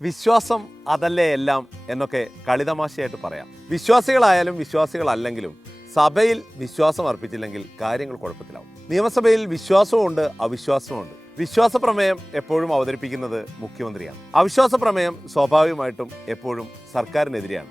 വിശ്വാസം അതല്ലേ എല്ലാം എന്നൊക്കെ കളിതമാശയായിട്ട് പറയാം. വിശ്വാസികളായാലും വിശ്വാസികളല്ലെങ്കിലും സഭയിൽ വിശ്വാസം അർപ്പിച്ചില്ലെങ്കിൽ കാര്യങ്ങൾ കുഴപ്പത്തിലാവും. നിയമസഭയിൽ വിശ്വാസവുമുണ്ട് അവിശ്വാസവുമുണ്ട്. വിശ്വാസ പ്രമേയം എപ്പോഴും അവതരിപ്പിക്കുന്നത് മുഖ്യമന്ത്രിയാണ്. അവിശ്വാസ പ്രമേയം സ്വാഭാവികമായിട്ടും എപ്പോഴും സർക്കാരിനെതിരെയാണ്.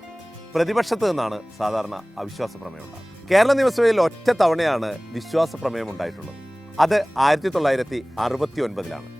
പ്രതിപക്ഷത്ത് നിന്നാണ് സാധാരണ അവിശ്വാസ പ്രമേയം ഉണ്ടാകുന്നത്. കേരള നിയമസഭയിൽ ഒറ്റ തവണയാണ് വിശ്വാസ പ്രമേയം ഉണ്ടായിട്ടുള്ളത്. അത് ആയിരത്തി തൊള്ളായിരത്തി അറുപത്തി ഒൻപതിലാണ്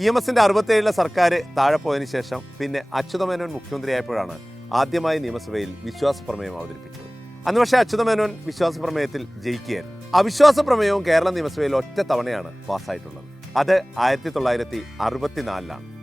ഇ എം എസിന്റെ അറുപത്തേഴിലെ സർക്കാർ താഴെ പോയതിനു ശേഷം പിന്നെ അച്യുതമേനോൻ മുഖ്യമന്ത്രിയായപ്പോഴാണ് ആദ്യമായി നിയമസഭയിൽ വിശ്വാസ പ്രമേയം അവതരിപ്പിച്ചത്. അന്ന് പക്ഷേ അച്യുതമേനോൻ വിശ്വാസ പ്രമേയത്തിൽ ജയിക്കുകയായിരുന്നു. അവിശ്വാസ പ്രമേയവും കേരള നിയമസഭയിൽ ഒറ്റ തവണയാണ് പാസ്സായിട്ടുള്ളത്. അത് ആയിരത്തി തൊള്ളായിരത്തി അറുപത്തിനാലിലാണ്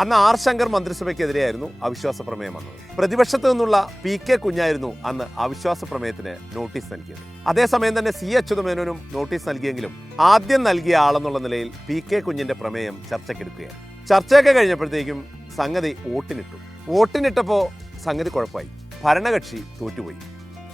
അന്ന് ആർ ശങ്കർ മന്ത്രിസഭയ്ക്കെതിരെയായിരുന്നു അവിശ്വാസ പ്രമേയം വന്നത്. പ്രതിപക്ഷത്തു നിന്നുള്ള പി കെ കുഞ്ഞായിരുന്നു അന്ന് അവിശ്വാസ പ്രമേയത്തിന് നോട്ടീസ് നൽകിയത്. അതേസമയം തന്നെ സി അച്യുതമേനോനും നോട്ടീസ് നൽകിയെങ്കിലും ആദ്യം നൽകിയ ആളെന്നുള്ള നിലയിൽ പി കെ കുഞ്ഞിന്റെ പ്രമേയം ചർച്ചയ്ക്കെടുക്കുകയായിരുന്നു. ചർച്ചയൊക്കെ കഴിഞ്ഞപ്പോഴത്തേക്കും സംഗതി വോട്ടിനിട്ടു. വോട്ടിനിട്ടപ്പോൾ സംഗതി കുഴപ്പമായി. ഭരണകക്ഷി തോറ്റുപോയി.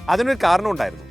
അതിനൊരു കാരണമുണ്ടായിരുന്നു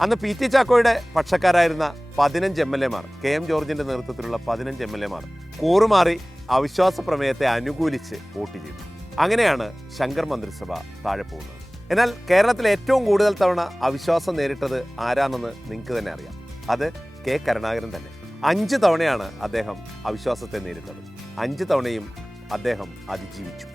അന്ന് പി ടി ചാക്കോയുടെ പക്ഷക്കാരായിരുന്ന പതിനഞ്ച് എം എൽ എമാർ കെ എം ജോർജിന്റെ നേതൃത്വത്തിലുള്ള പതിനഞ്ച് എം എൽ എമാർ കൂറുമാറി അവിശ്വാസ പ്രമേയത്തെ അനുകൂലിച്ച് വോട്ട് ചെയ്തു. അങ്ങനെയാണ് ശങ്കർ മന്ത്രിസഭ താഴെ പോകുന്നത്. എന്നാൽ കേരളത്തിൽ ഏറ്റവും കൂടുതൽ തവണ അവിശ്വാസം നേരിട്ടത് ആരാണെന്ന് നിങ്ങൾക്ക് തന്നെ അറിയാം. അത് കെ കരുണാകരൻ തന്നെ. അഞ്ച് തവണയാണ് അദ്ദേഹം അവിശ്വാസത്തെ നേരിട്ടത്. അഞ്ച് തവണയും അദ്ദേഹം അതിജീവിച്ചു.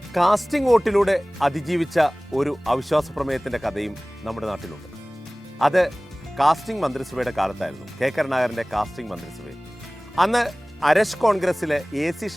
കാസ്റ്റിംഗ് വോട്ടിലൂടെ അതിജീവിച്ച ഒരു അവിശ്വാസ പ്രമേയത്തിന്റെ കഥയും നമ്മുടെ നാട്ടിലുണ്ട്. അത് കാസ്റ്റിംഗ് മന്ത്രിസഭയുടെ കാലത്തായിരുന്നു. കെ കരുണാകരന്റെ കാസ്റ്റിംഗ് മന്ത്രിസഭയിൽ. അന്ന് അരശ് കോൺഗ്രസിലെ എ സി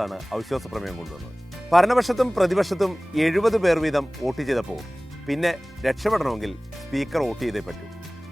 ആണ് അവിശ്വാസ പ്രമേയം കൊണ്ടുവന്നത്. ഭരണപക്ഷത്തും പ്രതിപക്ഷത്തും എഴുപത് പേർ വീതം വോട്ട് ചെയ്തപ്പോൾ പിന്നെ രക്ഷപ്പെടണമെങ്കിൽ സ്പീക്കർ വോട്ട് ചെയ്തേ പറ്റൂ.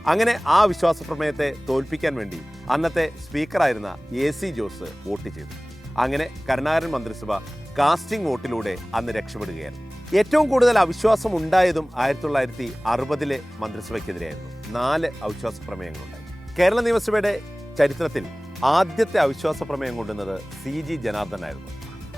അങ്ങനെ ആ വിശ്വാസ പ്രമേയത്തെ തോൽപ്പിക്കാൻ വേണ്ടി അന്നത്തെ സ്പീക്കറായിരുന്ന എ സി ജോസ് വോട്ട് ചെയ്തു. അങ്ങനെ കരുണാകരൻ മന്ത്രിസഭ കാസ്റ്റിംഗ് വോട്ടിലൂടെ അന്ന് രക്ഷപ്പെടുകയാണ് ഏറ്റവും കൂടുതൽ അവിശ്വാസം ഉണ്ടായതും ആയിരത്തി തൊള്ളായിരത്തി അറുപതിലെ മന്ത്രിസഭയ്ക്കെതിരെയായിരുന്നു. നാല് അവിശ്വാസ പ്രമേയങ്ങളുണ്ടായി. കേരള നിയമസഭയുടെ ചരിത്രത്തിൽ ആദ്യത്തെ അവിശ്വാസ പ്രമേയം കൊണ്ടുവന്നത് സി ജി ജനാർദ്ദനായിരുന്നു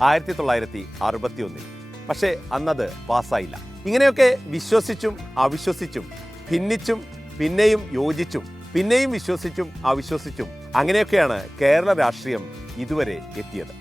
ആയിരത്തി തൊള്ളായിരത്തി അറുപത്തി ഒന്നിൽ പക്ഷേ അന്നത് പാസ്സായില്ല. ഇങ്ങനെയൊക്കെ വിശ്വസിച്ചും അവിശ്വസിച്ചും ഭിന്നിച്ചും പിന്നെയും യോജിച്ചും പിന്നെയും വിശ്വസിച്ചും അവിശ്വസിച്ചും അങ്ങനെയൊക്കെയാണ് കേരള രാഷ്ട്രീയം ഇതുവരെ എത്തിയത്.